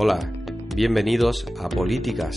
Hola, bienvenidos a Políticas.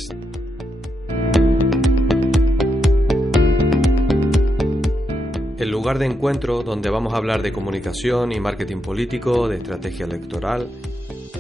El lugar de encuentro donde vamos a hablar de comunicación y marketing político, de estrategia electoral,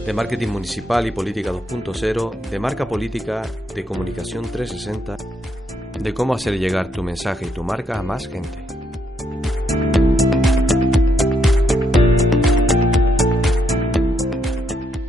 de marketing municipal y política 2.0, de marca política, de comunicación 360, de cómo hacer llegar tu mensaje y tu marca a más gente.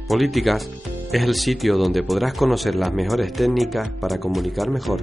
Políticas es el sitio donde podrás conocer las mejores técnicas para comunicar mejor,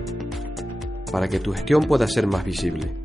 para que tu gestión pueda ser más visible,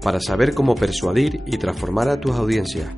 para saber cómo persuadir y transformar a tus audiencias,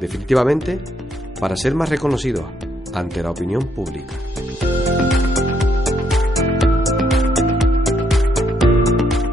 definitivamente para ser más reconocidos ante la opinión pública.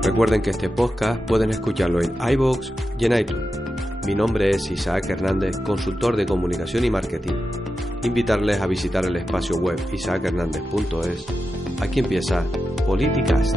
Recuerden que este podcast pueden escucharlo en iVoox y en iTunes. Mi nombre es Isaac Hernández, consultor de comunicación y marketing invitarles a visitar el espacio web isaachernandez.es. Aquí empieza Políticas.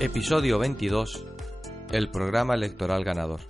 Episodio 22. El programa electoral ganador.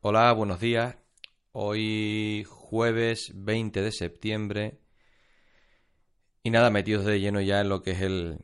Hola, buenos días. Hoy jueves 20 de septiembre y nada, metidos de lleno ya en lo que es el,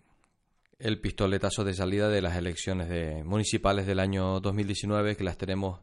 el pistoletazo de salida de las elecciones de, municipales del año 2019, que las tenemos,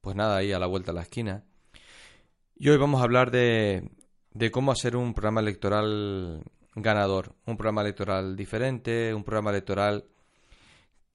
pues nada, ahí a la vuelta de la esquina. Y hoy vamos a hablar de, de cómo hacer un programa electoral ganador, un programa electoral diferente, un programa electoral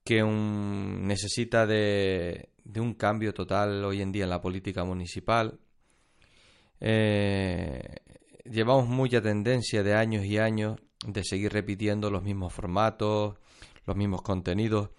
que un, necesita de, de, un cambio total hoy en día en la política municipal. Eh, llevamos mucha tendencia de años y años de seguir repitiendo los mismos formatos, los mismos contenidos.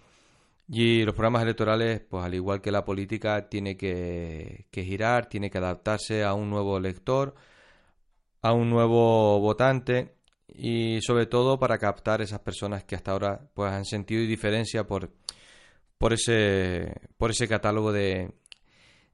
Y los programas electorales, pues al igual que la política, tiene que, girar, tiene que adaptarse a un nuevo elector, a un nuevo votante y sobre todo para captar esas personas que hasta ahora pues han sentido diferencia por, por ese por ese catálogo de,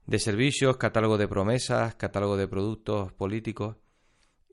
de servicios, catálogo de promesas, catálogo de productos políticos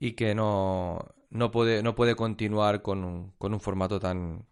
y que no, no, puede, no puede continuar con un, con un formato tan,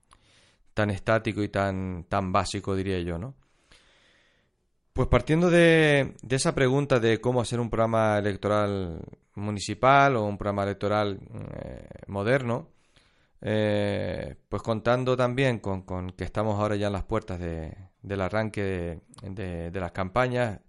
tan estático y tan, tan básico, diría yo, ¿no? Pues partiendo de, de, esa pregunta de cómo hacer un programa electoral municipal o un programa electoral eh, moderno, eh, pues contando también con, con, que estamos ahora ya en las puertas de, del arranque de, de, las campañas,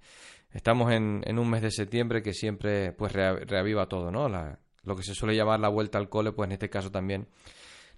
estamos en, en, un mes de septiembre que siempre pues reaviva todo, ¿no? La, lo que se suele llamar la vuelta al cole, pues en este caso también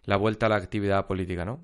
la vuelta a la actividad política, ¿no?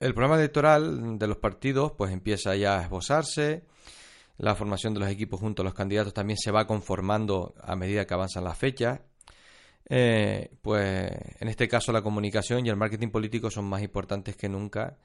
El programa electoral de los partidos pues empieza ya a esbozarse, la formación de los equipos junto a los candidatos también se va conformando a medida que avanzan las fechas. Eh, pues en este caso la comunicación y el marketing político son más importantes que nunca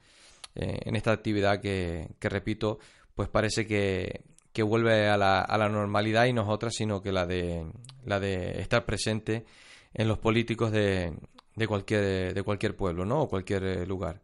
eh, en esta actividad que, que, repito, pues parece que, que vuelve a la, a la normalidad y no es otra sino que la de, la de estar presente en los políticos de, de, cualquier, de cualquier pueblo ¿no? o cualquier eh, lugar.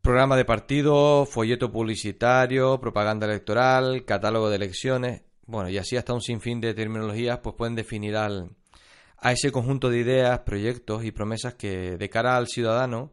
Programa de partido, folleto publicitario, propaganda electoral, catálogo de elecciones, bueno, y así hasta un sinfín de terminologías pues pueden definir al, a ese conjunto de ideas, proyectos y promesas que de cara al ciudadano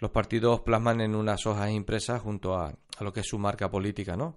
los partidos plasman en unas hojas impresas junto a, a lo que es su marca política, ¿no?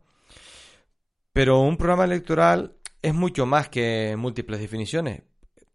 Pero un programa electoral es mucho más que múltiples definiciones.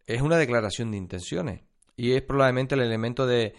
Es una declaración de intenciones. Y es probablemente el elemento de,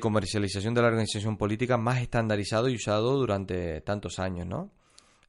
comercialización de la organización política más estandarizado y usado durante tantos años, ¿no?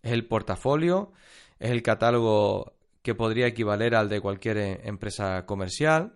Es el portafolio, es el catálogo que podría equivaler al de cualquier eh, empresa comercial.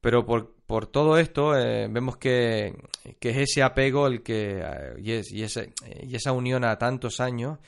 Pero por, por todo esto eh, vemos que, que, es ese apego el que eh, y, es, y, y esa unión a tantos años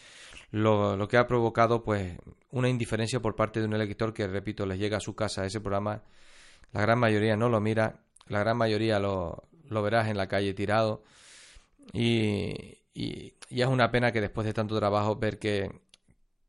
lo, lo, que ha provocado pues una indiferencia por parte de un elector que, repito, les llega a su casa ese programa. La gran mayoría no lo mira, la gran mayoría lo, lo verás en la calle tirado. Y, y, es una pena que después de tanto trabajo ver que,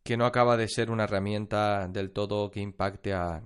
que no acaba de ser una herramienta del todo que impacte a,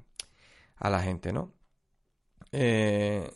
a la gente, ¿no? Eh,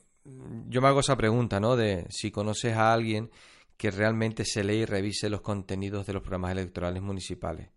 yo me hago esa pregunta, ¿no? De si conoces a alguien que realmente se lee y revise los contenidos de los programas electorales municipales.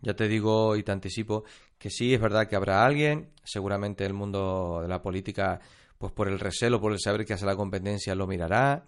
Ya te digo y te anticipo que sí, es verdad que habrá alguien, seguramente el mundo de la política, pues por el recelo, por el saber que hace la competencia, lo mirará.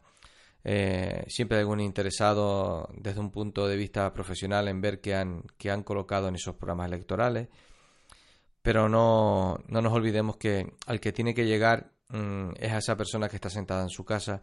Eh, siempre hay algún interesado desde un punto de vista profesional en ver qué han, qué han colocado en esos programas electorales. Pero no, no nos olvidemos que al que tiene que llegar mm, es a esa persona que está sentada en su casa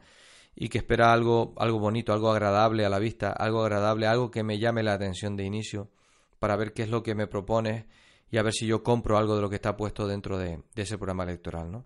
y que espera algo, algo bonito, algo agradable a la vista, algo agradable, algo que me llame la atención de inicio para ver qué es lo que me propones y a ver si yo compro algo de lo que está puesto dentro de, ese programa electoral, ¿no?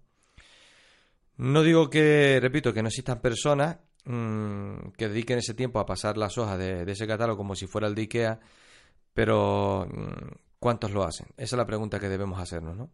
No digo que, repito, que no existan personas mm, que dediquen ese tiempo a pasar las hojas de, ese catálogo como si fuera el de IKEA, pero mm, ¿cuántos lo hacen? Esa es la pregunta que debemos hacernos, ¿no?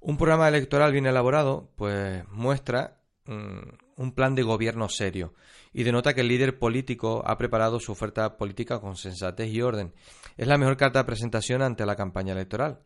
Un programa electoral bien elaborado, pues muestra mm, un plan de gobierno serio y denota que el líder político ha preparado su oferta política con sensatez y orden. Es la mejor carta de presentación ante la campaña electoral.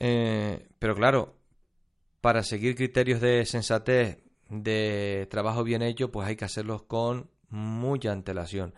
Eh, pero claro, para seguir criterios de sensatez, de trabajo bien hecho, pues hay que hacerlos con mucha antelación.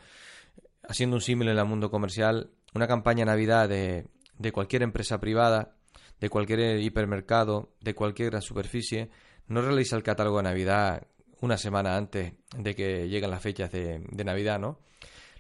Haciendo un símil en el mundo comercial, una campaña Navidad de, de cualquier empresa privada, de cualquier hipermercado, de cualquier gran superficie, no realiza el catálogo de Navidad una semana antes de que lleguen las fechas de, Navidad, ¿no?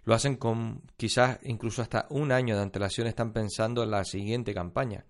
Lo hacen con quizás incluso hasta un año de antelación, están pensando en la siguiente campaña.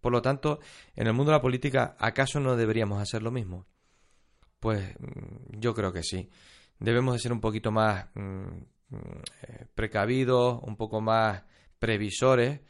Por lo tanto, en el mundo de la política, ¿acaso no deberíamos hacer lo mismo? Pues mm, yo creo que sí. Debemos de ser un poquito más mm, mm, precavidos, un poco más previsores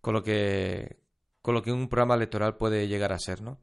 con lo que con lo que un programa electoral puede llegar a ser, ¿no?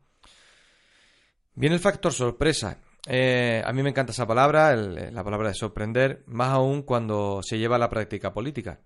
Viene el factor sorpresa. Eh, a mí me encanta esa palabra, eh, la palabra de sorprender, más aún cuando se lleva a la práctica política.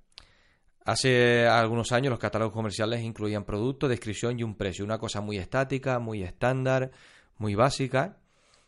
Hace algunos años los catálogos comerciales incluían producto, descripción y un precio, una cosa muy estática, muy estándar, muy básica.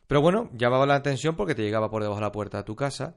Pero bueno, llamaba la atención porque te llegaba por debajo de la puerta de tu casa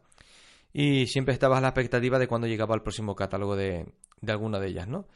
y siempre estabas a la expectativa de cuando llegaba el próximo catálogo de, de alguna de ellas, ¿no?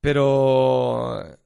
Pero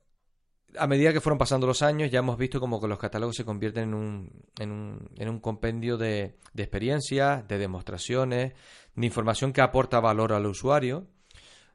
a medida que fueron pasando los años, ya hemos visto como que los catálogos se convierten en un, en un, en un compendio de, de experiencias, de demostraciones, de información que aporta valor al usuario.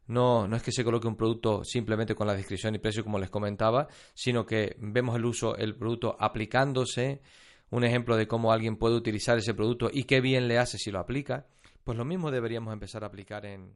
No, no es que se coloque un producto simplemente con la descripción y precio, como les comentaba, sino que vemos el uso, el producto aplicándose, un ejemplo de cómo alguien puede utilizar ese producto y qué bien le hace si lo aplica. Pues lo mismo deberíamos empezar a aplicar en,